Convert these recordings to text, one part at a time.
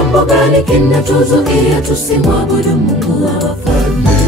gani kinatuzuia tusimwabudu Mungu wa wafalme?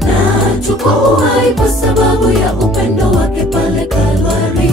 Na tuko uhai kwa sababu ya upendo wake pale Kalvari.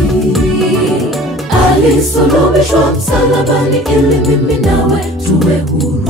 Alisulubishwa msalabani ili mimi nawe tuwe huru.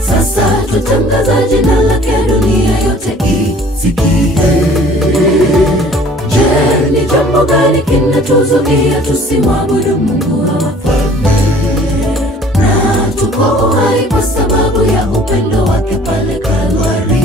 Sasa tutangaza jina lake, dunia yote isikie. Je, ni jambo gani kinatuzuia tusimwabudu Mungu wa wafalme? Kwa sababu ya upendo wake pale Kalvari.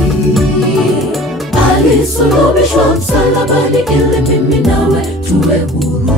Alisulubishwa msalabani ili mimi nawe tuwe huru.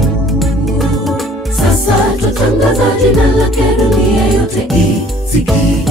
Sasa tutangaza jina lake, dunia yote isikie.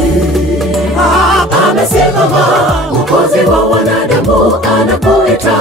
Amesimama Mwokozi wa wanadamu, anakuita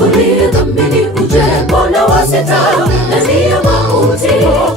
uliye dhambini, uje mbona wasita ndani ya mauti,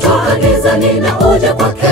toka gizani na uje kwake.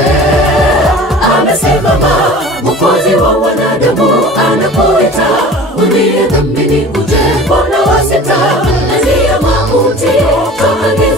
Mwokozi anapoita uliye dhambini, uje mbona wasita ndani ya mauti, kama gizani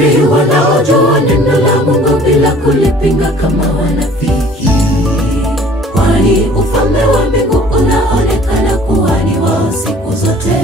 Heri wanaojua neno la Mungu bila kulipinga kama wanafiki, kwani ufalme wa mbingu unaonekana kuwa ni wao siku zote.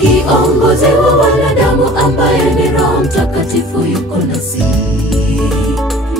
Kiongozi wa wanadamu ambaye ni Roho Mtakatifu yuko nasi,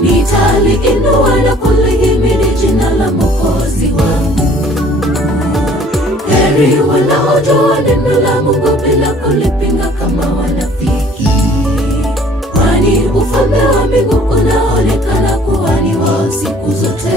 nitaliinua na kulihimidi jina la Mwokozi wangu. Heri wanaojua neno la Mungu bila kulipinga kama wanafiki, kwani ufalme wa mbingu unaonekana kuwa ni wa siku zote.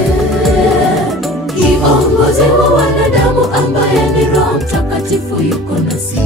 Kiongozi wa wanadamu ambaye ni Roho Mtakatifu yuko nasi,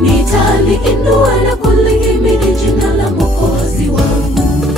nitaliinua na kulihimidi jina la Mwokozi wangu.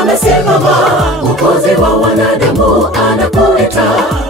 Amesimama Mwokozi wa wanadamu, anakuita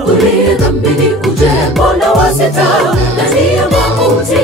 uliye dhambini, uje mbona wasita ndani ya mauti,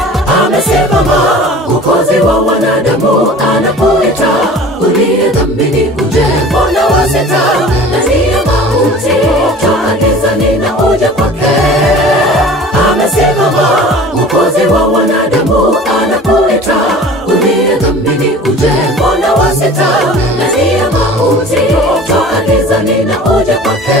ndani ya mauti, toka gizani na uje kwake.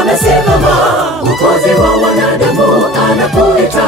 Amesimama Mwokozi wa wanadamu, anakuita.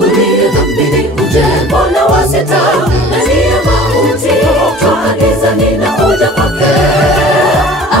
Uliye dhambini, uje mbona wasita ndani ya mauti, toka gizani na uje kwake.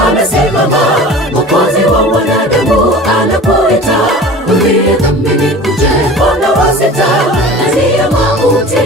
Amesimama Mwokozi wa wanadamu, anakuita. Uliye dhambini, uje mbona wasita ndani ya mauti